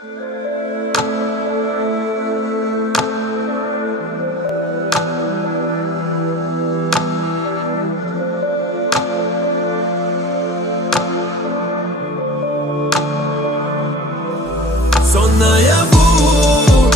Сон наяву,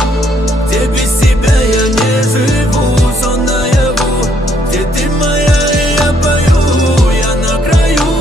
где без тебя я не живу. Сон наяву, где ты моя и я пою. Я на краю,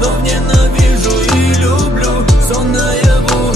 но ненавижу и люблю. Сон наяву,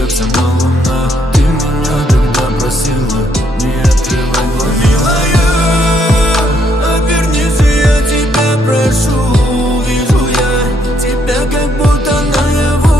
как сама луна Ты меня тогда просила Не открывай глаза. Милая, обернись, я тебя прошу. Вижу я тебя как будто наяву.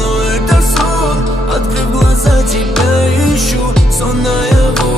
Но это сон, открыв глаза, тебя ищу. Сон наяву,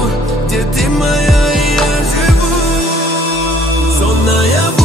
где ты моя и я живу. Сон наяву,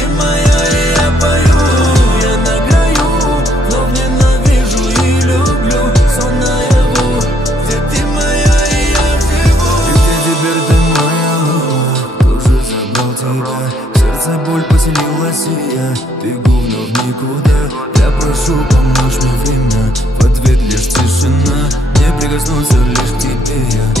сердце боль поселилась и я Бегу вновь никуда. Я прошу, помочь мне время. В ответ лишь тишина. Не прикоснулся лишь к тебе я